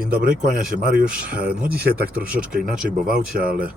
Dzień dobry, kłania się Mariusz. E, No dzisiaj tak troszeczkę inaczej, bo w aucie, ale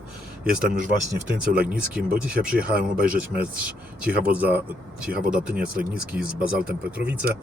jestem już właśnie w Tyńcu Legnickim, bo dzisiaj przyjechałem obejrzeć mecz Cicha Woda, Cicha Woda Tyniec Legnicki z Bazaltem Petrowice.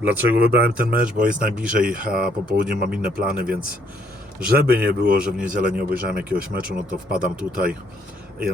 Dlaczego wybrałem ten mecz? Bo jest najbliżej, a po południu mam inne plany, więc żeby nie było, że w niedzielę nie obejrzałem jakiegoś meczu, no to wpadam tutaj.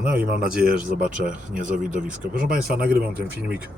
No i mam nadzieję, że zobaczę niezłe widowisko. Proszę Państwa, nagrywam ten filmik,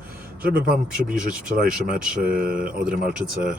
żeby Wam przybliżyć wczorajszy mecz e, Odry Malczyce e,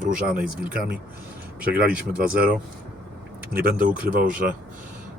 w Różanej z Wilkami. Przegraliśmy 2-0. Nie będę ukrywał, że,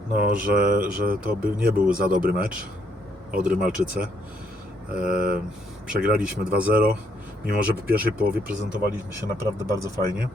no, że, że to był, nie był za dobry mecz Odry Malczyce. E, przegraliśmy 2-0, mimo że po pierwszej połowie prezentowaliśmy się naprawdę bardzo fajnie.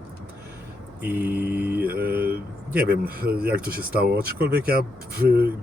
I e, nie wiem, jak to się stało, aczkolwiek ja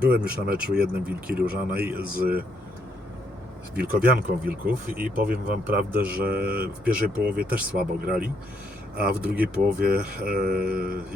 byłem już na meczu jednym Wilki Różanej z, z Wilkowianką Wilków i powiem Wam prawdę, że w pierwszej połowie też słabo grali, a w drugiej połowie e,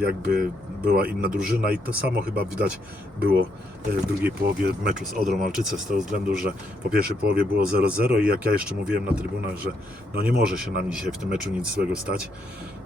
jakby była inna drużyna i to samo chyba widać było e, w drugiej połowie meczu z Odrą Malczyce z tego względu, że po pierwszej połowie było 0-0 i jak ja jeszcze mówiłem na trybunach, że no nie może się nam dzisiaj w tym meczu nic złego stać,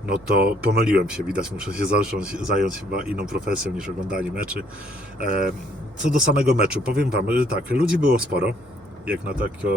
no to pomyliłem się, widać muszę się zacząć, zająć chyba inną profesją niż oglądanie meczy. E, Co do samego meczu, powiem Wam, tak, ludzi było sporo, jak na taką,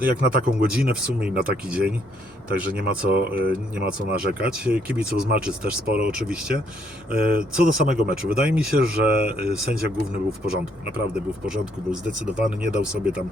jak na taką godzinę w sumie i na taki dzień, także nie ma co, e, nie ma co narzekać. E, Kibiców z Malczyc też sporo oczywiście. E, Co do samego meczu, wydaje mi się, że e, sędzia główny był w porządku, naprawdę był w porządku, był zdecydowany, nie dał sobie tam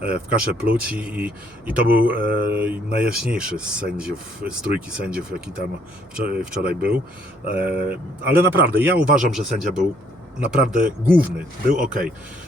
e, w kaszę pluć i, i, i to był e, najjaśniejszy z sędziów, z trójki sędziów, jaki tam wczoraj, był. E, ale naprawdę, ja uważam, że sędzia był naprawdę główny, był ok.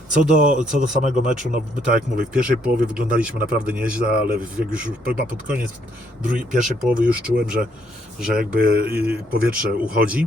Co do, co do samego meczu, no tak jak mówię, w pierwszej połowie wyglądaliśmy naprawdę nieźle, ale jak już chyba pod koniec drugiej, pierwszej połowy już czułem, że, że jakby y, powietrze uchodzi,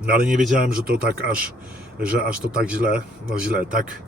no ale nie wiedziałem, że to tak aż, że aż to tak źle, no źle, tak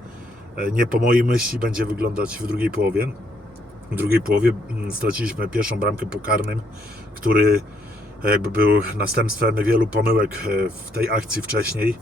e, nie po mojej myśli będzie wyglądać w drugiej połowie. W drugiej połowie mm, straciliśmy pierwszą bramkę po karnym, który e, jakby był następstwem wielu pomyłek e, w tej akcji wcześniej.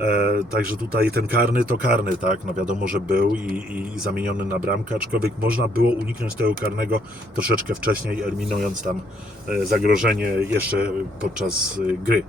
E, Także tutaj ten karny to karny, tak? No wiadomo, że był i, i zamieniony na bramkę, aczkolwiek można było uniknąć tego karnego troszeczkę wcześniej, eliminując tam e, zagrożenie jeszcze podczas e, gry.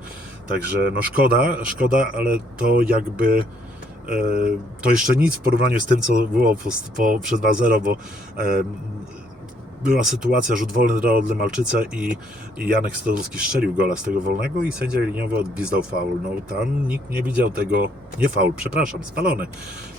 Także no szkoda, szkoda, ale to jakby to jeszcze nic w porównaniu z tym, co było po, po, przed 2-0, bo była sytuacja, rzut wolny dla Odry Malczyce i, i Janek Stodowski strzelił gola z tego wolnego i sędzia liniowy odgwizdał faul. No tam nikt nie widział tego, nie faul, przepraszam, spalony.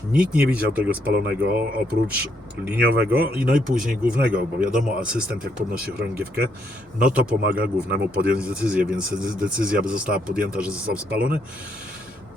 Nikt nie widział tego spalonego oprócz liniowego i no i później głównego, bo wiadomo, asystent jak podnosi chorągiewkę, no to pomaga głównemu podjąć decyzję, więc decyzja została podjęta, że został spalony.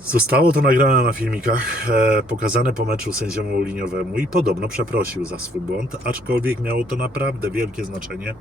Zostało to nagrane na filmikach, e, pokazane po meczu sędziemu liniowemu i podobno przeprosił za swój błąd, aczkolwiek miało to naprawdę wielkie znaczenie,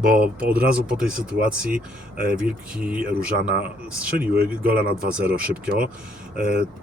bo od razu po tej sytuacji e, Wilki Różana strzeliły gola na 2-0 szybko. E,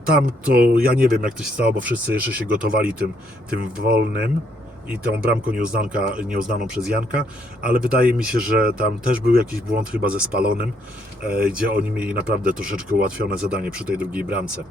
tam to ja nie wiem jak to się stało, bo wszyscy jeszcze się gotowali tym, tym wolnym i tą bramką nieuznanka, nieuznaną przez Janka, ale wydaje mi się, że tam też był jakiś błąd chyba ze spalonym, e, gdzie oni mieli naprawdę troszeczkę ułatwione zadanie przy tej drugiej bramce.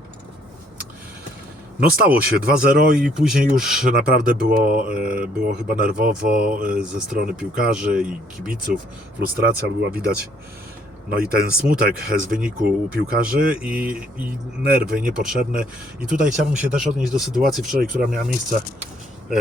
No stało się 2-0 i później już naprawdę było, e, było chyba nerwowo e, ze strony piłkarzy i kibiców. Frustracja była widać. No i ten smutek z wyniku u piłkarzy i, i nerwy niepotrzebne. I tutaj chciałbym się też odnieść do sytuacji wczoraj, która miała miejsce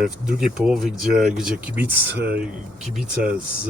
w drugiej połowie, gdzie, gdzie kibic, e, kibice z,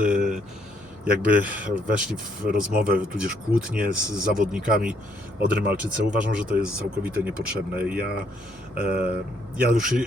jakby weszli w rozmowę, tudzież kłótnię z zawodnikami Odry Malczyce. Uważam, że to jest całkowicie niepotrzebne. Ja, e, ja już, e,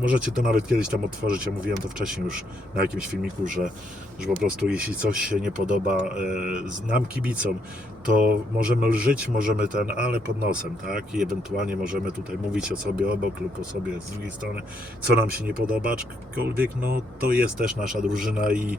możecie to nawet kiedyś tam otworzyć, ja mówiłem to wcześniej już na jakimś filmiku, że, że po prostu jeśli coś się nie podoba e, nam kibicom, to możemy lżyć, możemy ten, ale pod nosem, tak? I ewentualnie możemy tutaj mówić o sobie obok lub o sobie z drugiej strony, co nam się nie podoba, aczkolwiek no to jest też nasza drużyna i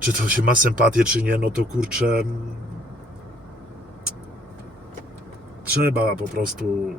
czy to się ma sympatię, czy nie, no to kurczę trzeba po prostu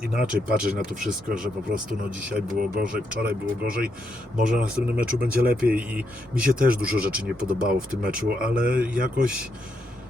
inaczej patrzeć na to wszystko, że po prostu no dzisiaj było gorzej, wczoraj było gorzej, może na następnym meczu będzie lepiej i mi się też dużo rzeczy nie podobało w tym meczu, ale jakoś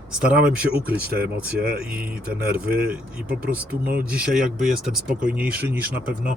starałem się ukryć te emocje i te nerwy i po prostu no, dzisiaj jakby jestem spokojniejszy niż na pewno e,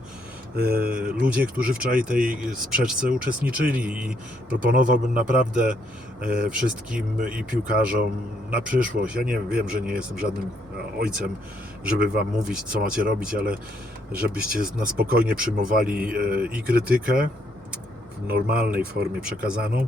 ludzie, którzy wczoraj tej sprzeczce uczestniczyli i proponowałbym naprawdę e, wszystkim i piłkarzom na przyszłość. Ja nie wiem, że nie jestem żadnym ojcem, żeby wam mówić, co macie robić, ale żebyście na spokojnie przyjmowali e, i krytykę w normalnej formie przekazaną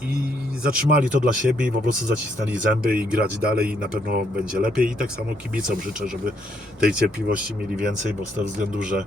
i zatrzymali to dla siebie i po prostu zacisnęli zęby i grać dalej i na pewno będzie lepiej i tak samo kibicom życzę, żeby tej cierpliwości mieli więcej, bo z tego względu, że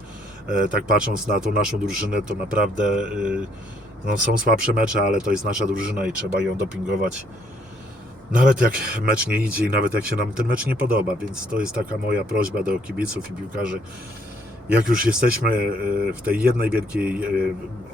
e, tak patrząc na tą naszą drużynę, to naprawdę y, no, są słabsze mecze, ale to jest nasza drużyna i trzeba ją dopingować nawet jak mecz nie idzie i nawet jak się nam ten mecz nie podoba, więc to jest taka moja prośba do kibiców i piłkarzy. Jak już jesteśmy e, w tej jednej wielkiej e,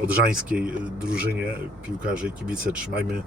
odrzańskiej drużynie piłkarzy i kibice, trzymajmy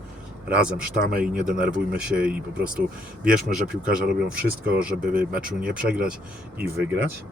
razem sztamę i nie denerwujmy się i po prostu wierzmy, że piłkarze robią wszystko, żeby meczu nie przegrać i wygrać.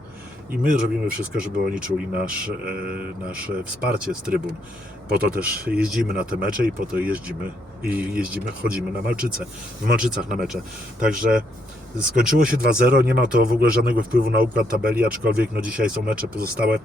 I my robimy wszystko, żeby oni czuli nasz, e, nasze wsparcie z trybun. Po to też jeździmy na te mecze i po to jeździmy i jeździmy, chodzimy na Malczyce, w Malczycach na mecze. Także skończyło się 2-0, nie ma to w ogóle żadnego wpływu na układ tabeli, aczkolwiek no dzisiaj są mecze pozostałe e,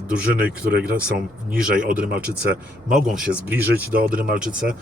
drużyny, które są niżej Odry Malczyce, mogą się zbliżyć do Odry Malczyce. E,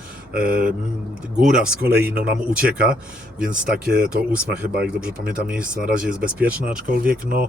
Góra z kolei no, nam ucieka, więc takie to ósme chyba, jak dobrze pamiętam, miejsce na razie jest bezpieczne, aczkolwiek no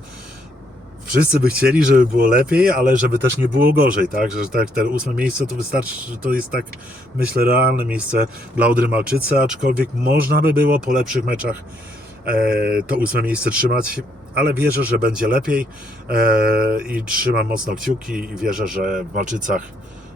wszyscy by chcieli, żeby było lepiej, ale żeby też nie było gorzej, tak? Że tak, te ósme miejsce to wystarczy, to jest tak, myślę, realne miejsce dla Odry Malczyce, aczkolwiek można by było po lepszych meczach e, to ósme miejsce trzymać, ale wierzę, że będzie lepiej e, i trzymam mocno kciuki i wierzę, że w Malczycach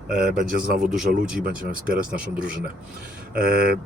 e, będzie znowu dużo ludzi i będziemy wspierać naszą drużynę. E,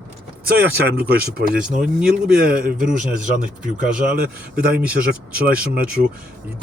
co ja chciałem tylko jeszcze powiedzieć? No, nie lubię wyróżniać żadnych piłkarzy, ale wydaje mi się, że w wczorajszym meczu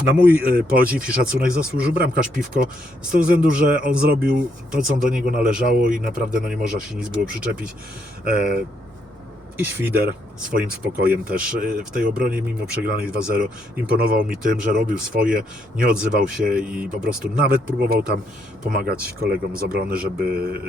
na mój e, podziw i szacunek zasłużył bramkarz Piwko z tego względu, że on zrobił to, co do niego należało i naprawdę no, nie można się nic było przyczepić. E, i Świder swoim spokojem też e, w tej obronie, mimo przegranej 2-0, imponował mi tym, że robił swoje, nie odzywał się i po prostu nawet próbował tam pomagać kolegom z obrony, żeby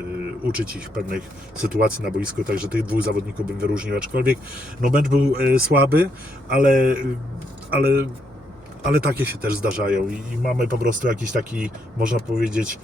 e, uczyć ich pewnych sytuacji na boisku. Także tych dwóch zawodników bym wyróżnił, aczkolwiek no, mecz był e, słaby, ale, ale, ale takie się też zdarzają i mamy po prostu jakiś taki, można powiedzieć,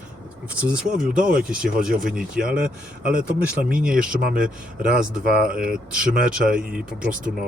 w cudzysłowie dołek, jeśli chodzi o wyniki, ale, ale to myślę minie. Jeszcze mamy raz, dwa, e, trzy mecze i po prostu no,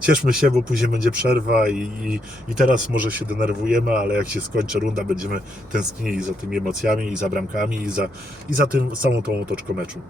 cieszmy się, bo później będzie przerwa i, i, i teraz może się denerwujemy, ale jak się skończy runda, będziemy tęsknili za tymi emocjami i za bramkami i za, i za tym, całą tą otoczką meczu.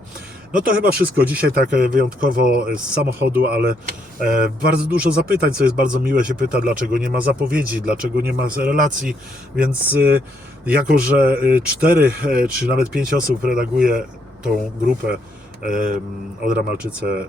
No to chyba wszystko. Dzisiaj tak e, wyjątkowo z samochodu, ale e, bardzo dużo zapytań, co jest bardzo miłe, się pyta, dlaczego nie ma zapowiedzi, dlaczego nie ma relacji, więc e, jako, że e, cztery e, czy nawet pięć osób redaguje tą grupę em, Odra Malczyce, e,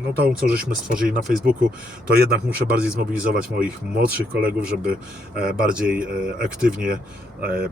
no tą, co żeśmy stworzyli na Facebooku, to jednak muszę bardziej zmobilizować moich młodszych kolegów, żeby e, bardziej e, aktywnie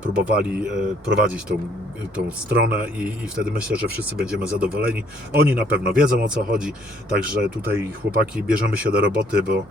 próbowali prowadzić tą, tą stronę i, i wtedy myślę, że wszyscy będziemy zadowoleni. Oni na pewno wiedzą o co chodzi, także tutaj chłopaki bierzemy się do roboty, bo,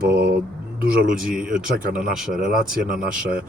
bo dużo ludzi czeka na nasze relacje, na nasze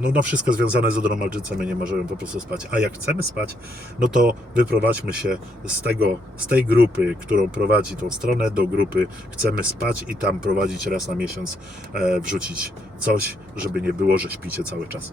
no na wszystko związane z Odrą Malczycą my nie możemy po prostu spać. A jak chcemy spać, no to wyprowadźmy się z tego, z tej grupy, którą prowadzi tą stronę, do grupy chcemy spać i tam prowadzić raz na miesiąc, e, wrzucić coś, żeby nie było, że śpicie cały czas.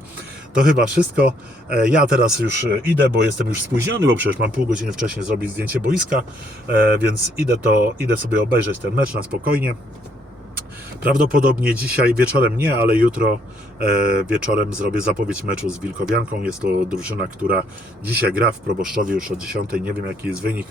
To chyba wszystko. E, ja teraz już e, idę, bo jestem już spóźniony, bo przecież mam pół godziny wcześniej zrobić zdjęcie boiska, e, więc idę to, idę sobie obejrzeć ten mecz na spokojnie. Prawdopodobnie dzisiaj wieczorem nie, ale jutro e, wieczorem zrobię zapowiedź meczu z Wilkowianką. Jest to drużyna, która dzisiaj gra w Proboszczowie już od 10. Nie wiem jaki jest wynik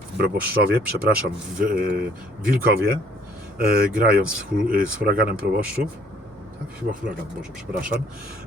w Proboszczowie, przepraszam, w e, Wilkowie. E, grają z, z huraganem Proboszczów. Chyba huragan, Boże, przepraszam.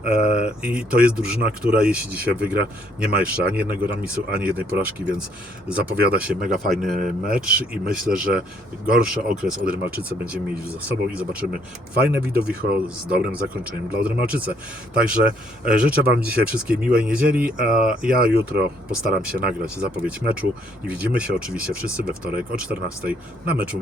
E, I to jest drużyna, która jeśli dzisiaj wygra, nie ma jeszcze ani jednego remisu, ani jednej porażki, więc zapowiada się mega fajny mecz i myślę, że gorszy okres Odrymalczyce będziemy mieć za sobą i zobaczymy fajne widowisko z dobrym zakończeniem dla Odrymalczyce. Także e, życzę Wam dzisiaj wszystkiej miłej niedzieli, a ja jutro postaram się nagrać zapowiedź meczu i widzimy się oczywiście wszyscy we wtorek o 14 na meczu w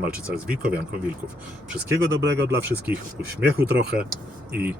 Malczycach z Wilkowianką Wilków. Wszystkiego dobrego dla wszystkich, uśmiechu trochę i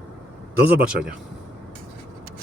do zobaczenia.